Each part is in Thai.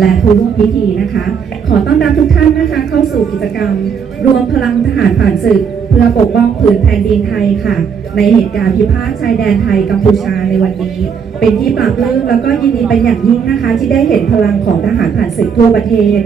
และผู้ร่วมพิธีนะคะ ขอต้อนรับทุกท่านนะคะ เข้าสู่กิจกรรม รวมพลังทหารผ่านศึก เพื่อปกป้องผืนแผ่นดินไทยค่ะ ในเหตุการณ์พิพาทชายแดนไทยกัมพูชาในวันนี้ เป็นที่ปราบลื้มแล้วก็ยินดีเป็นอย่างยิ่งนะคะ ที่ได้เห็นพลังของทหารผ่านศึกทั่วประเทศ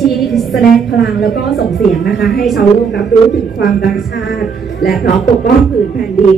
ที่แสดงพลังแล้วก็ส่งเสียงนะคะ ให้ชาวโลกรับรู้ถึงความรักชาติ และพร้อมปกป้องผืนแผ่นดิน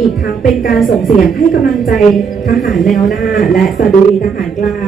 อีกทั้งเป็นการส่งเสียงให้กำลังใจทหารแนวหน้า และสดุรีทหารกล้า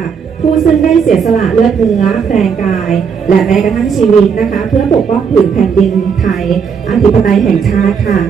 ผู้ซึ่งได้เสียสละเลือดเนื้อแรงกาย และแม้กระทั่งชีวิตนะคะ เพื่อปกป้องผืนแผ่นดินไทยอธิปไตยแห่งชาติค่ะ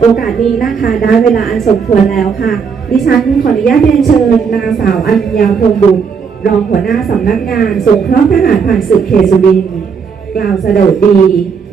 โอกาสนี้นะคะได้เวลาอันสมควรแล้วค่ะ ดิฉันขออนุญาตเรียนเชิญนางสาวอัญญาพรบุตรรองหัวหน้าสำนักงานสงเคราะห์ทหารผ่านศึกเขตสุรินทร์กล่าวสะดุดี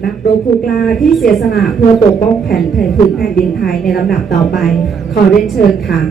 นักรบผู้กล้าที่เสียสละเพื่อปกป้องแผ่นแผ่นผืนแผ่นดินไทยในลำดับต่อไป ขอเรียนเชิญค่ะ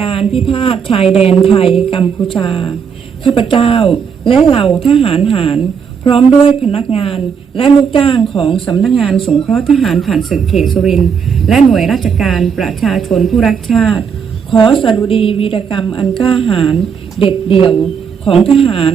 การพิพาทชายแดนไทยกัมพูชา ข้าพเจ้าและเหล่าทหารหาร พร้อมด้วยพนักงานและลูกจ้างของสำนักงานสงเคราะห์ทหารผ่านศึกเขตสุรินทร์และหน่วยราชการประชาชนผู้รักชาติ ขอสดุดีวีรกรรมอันกล้าหาญเด็ดเดี่ยวของทหาร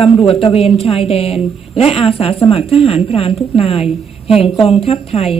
ตำรวจตระเวนชายแดน และอาสาสมัครทหารพรานทุกนาย แห่งกองทัพไทย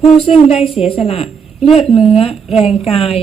ผู้ซึ่งได้เสียสละเลือดเนื้อ แรงกาย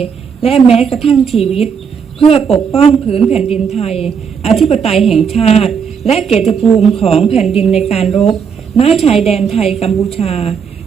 และแม้กระทั่งชีวิต เพื่อปกป้องผืนแผ่นดินไทย อธิปไตยแห่งชาติ และเกียรติภูมิของแผ่นดินในการรบณชายแดนไทยกัมพูชา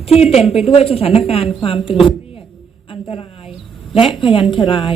ที่เต็มไปด้วยสถานการณ์ความตึงเครียด อันตราย และพยันตราย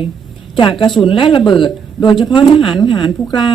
จากกระสุนและระเบิด โดยเฉพาะทหารหารผู้กล้า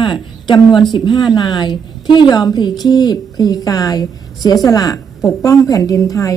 จำนวน 15 นาย ที่ยอมพลีชีพพลีกาย เสียสละปกป้องแผ่นดินไทย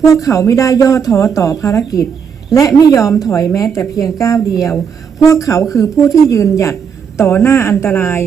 พวกเขาไม่ได้ย่อท้อต่อภารกิจ และไม่ยอมถอยแม้แต่เพียงก้าวเดียว พวกเขาคือผู้ที่ยืนหยัดต่อหน้าอันตราย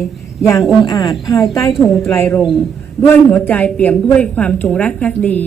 อย่างองอาจภายใต้ธงไตรรงค์ด้วยหัวใจเปี่ยมด้วยความจงรักภักดี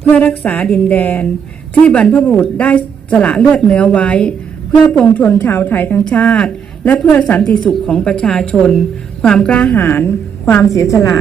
เพื่อรักษาดินแดน ที่บรรพบุรุษได้สละเลือดเนื้อไว้ เพื่อปวงชนชาวไทยทั้งชาติ และเพื่อสันติสุขของประชาชน ความกล้าหาญความเสียสละ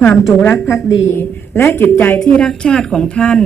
ความจงรักภักดี และจิตใจที่รักชาติของท่าน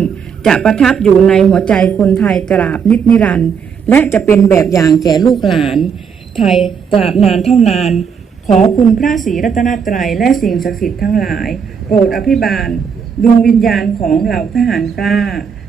จะประทับอยู่ในหัวใจคนไทยตราบนิจนิรันดร์และจะเป็นแบบอย่างแก่ลูกหลาน ไทยตราบนานเท่านาน ขอคุณพระศรีรัตนตรัยและสิ่งศักดิ์สิทธิ์ทั้งหลาย โปรดอภิบาล ดวงวิญญาณของเหล่าทหารกล้า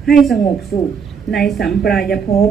ให้สงบสุขในสัมปรายภพ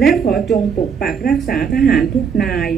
และขอจงปกปักรักษาทหารทุกนาย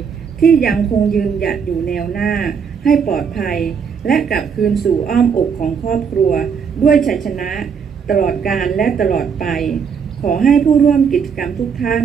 ที่ยังคงยืนหยัดอยู่แนวหน้าให้ปลอดภัย และกลับคืนสู่อ้อมอกของครอบครัว ด้วยชัยชนะตลอดการและตลอดไป ขอให้ผู้ร่วมกิจกรรมทุกท่าน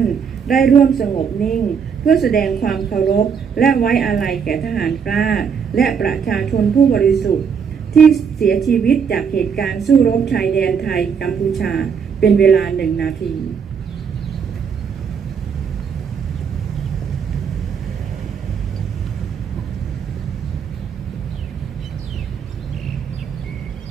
ได้ร่วมสงบนิ่ง เพื่อแสดงความเคารพ และไว้อาลัยแก่ทหารกล้า และประชาชนผู้บริสุทธิ์ ที่เสียชีวิตจากเหตุการณ์สู้รบชายแดนไทยกัมพูชา เป็นเวลาหนึ่งนาที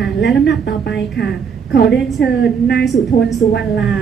ค่ะ และลำดับต่อไปค่ะ ขอเรียนเชิญ นายสุทนสุวรรณลา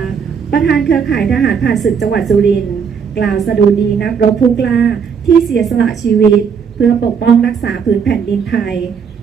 ประธานเครือข่ายทหารผ่านศึกจังหวัดสุรินทร์กล่าวสดุดีนักรบผู้กล้าที่เสียสละชีวิต เพื่อปกป้องรักษาผืนแผ่นดินไทย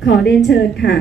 ขอเรียนเชิญค่ะ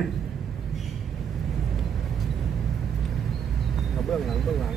เอาเบื้องหลังเบื้องหลัง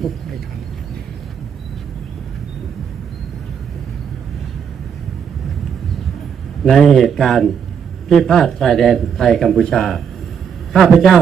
ปุ๊บไม่ทัน ในเหตุการณ์พิพาทชายแดนไทยกัมพูชา ข้าพเจ้า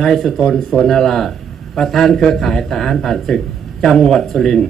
นายสุทนสวนารา ประธานเครือข่ายทหารผ่านศึก จังหวัดสุรินทร์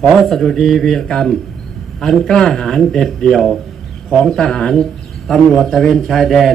ขอสดุดีวีรกรรม อันกล้าหาญเด็ดเดี่ยวของทหารตำรวจตะเวนชายแดน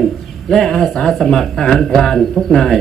และอาสาสมัครทหารพรานทุกนาย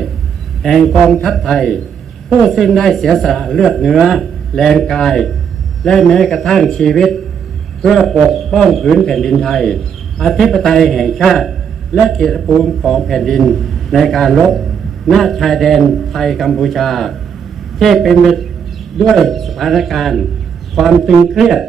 แห่งกองทัพไทย ผู้ซึ่งได้เสียสละเลือดเนื้อ แรงกาย และแม้กระทั่งชีวิต เพื่อปกป้องพื้นแผ่นดินไทย อธิปไตยแห่งชาติ และเกียรติภูมิของแผ่นดินในการรบหน้าชายแดนไทยกัมพูชา ที่เป็นด้วยสถานการณ์ ความตึงเครียด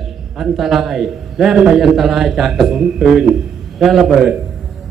อันตราย และภัยอันตรายจากกระสุนปืน และระเบิด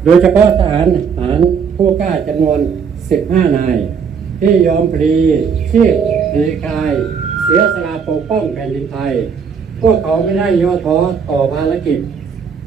โดยเฉพาะทหารหารผู้กล้าจำนวน 15 นาย ที่ยอมพลีชีพพลีกาย เสียสละปกป้องแผ่นดินไทย พวกเขาไม่ได้ย่อท้อต่อภารกิจ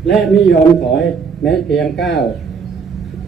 และไม่ยอมถอยแม้เพียงก้าว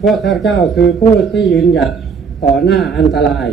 พวกข้าเจ้าคือผู้ที่ยืนหยัดต่อหน้าอันตราย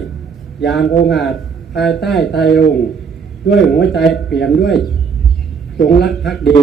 อย่างองอาจภายใต้ไตรรงค์ด้วยหัวใจเปี่ยมด้วยจงรักภักดี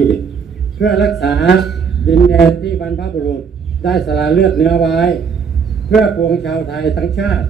เพื่อรักษาดินแดนที่บรรพบุรุษได้สละเลือดเนื้อไว้ เพื่อปวงชาวไทยทั้งชาติ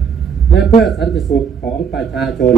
และเพื่อสันติสุขของประชาชน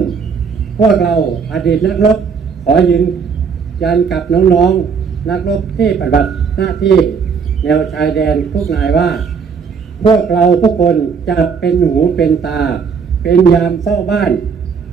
พวกเราอดีตนักรบขอยืนยันกับน้องๆ นักรบที่ปฏิบัติหน้าที่แนวชายแดนทุกนายว่า พวกเราทุกคนจะเป็นหูเป็นตา เป็นยามเฝ้าบ้าน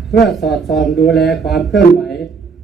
เพื่อสอดส่องดูแลความเคลื่อนไหว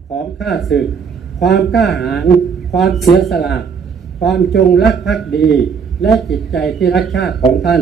ของข้าศึก ความกล้าหาญความเสียสละ ความจงรักภักดี และจิตใจที่รักชาติของท่าน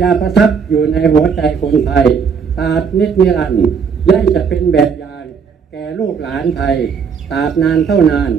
จะประทับอยู่ในหัวใจคนไทยตราบนิดนิรันดร์และจะเป็นแบบอย่างแก่ลูกหลานไทยตราบนานเท่านาน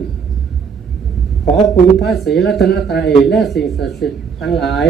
ขอคุณพระศรีรัตนตรัยและสิ่งศักดิ์สิทธิ์ทั้งหลาย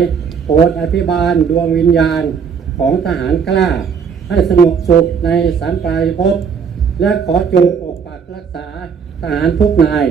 โปรดอภิบาลดวงวิญญาณของทหารกล้า ให้สงบสุขในสันปลายภพและขอจงปกปักรักษาทหารทุกนาย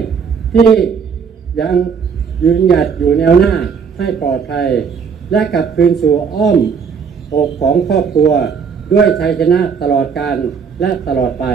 ที่ยังยืนหยัดอยู่แนวหน้าให้ปลอดภัย และกลับคืนสู่อ้อมอกของครอบครัวด้วยชัยชนะตลอดการและตลอดไป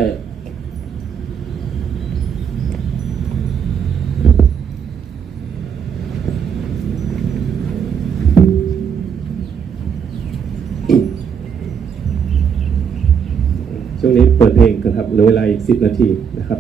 ช่วงนี้เปิดเพลงกันครับเหลือเวลาอีกสิบนาทีนะครับ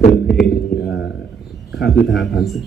เปิดเพลงข้าคือทางผ่านศึก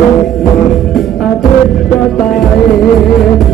อาทิตย์ก็ตาย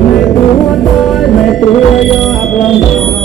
ไม่ตัวตายไม่ตัวยากลำบา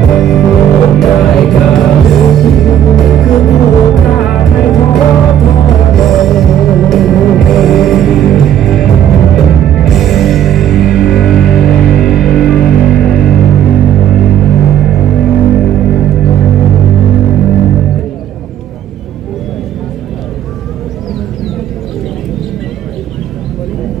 everybody.